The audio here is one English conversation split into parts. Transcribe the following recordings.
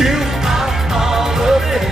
You are all of it.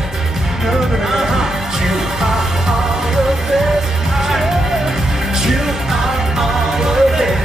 No, no, no. Uh-huh. You are all of this. You are all of it.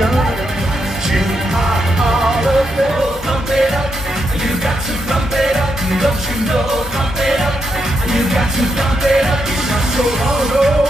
No, no, no. You are all of it. Pump it up. You got to pump it up. Don't you know? Pump it up. You got to pump it up. It's not so hollow.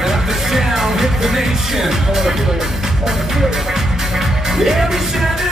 Let the sound hit the nation. Every sound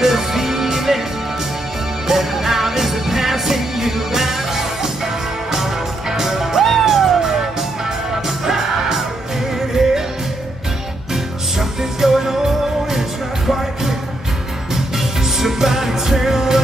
the feeling that love is passing you by. Something's going on, it's not quite clear. Somebody the light.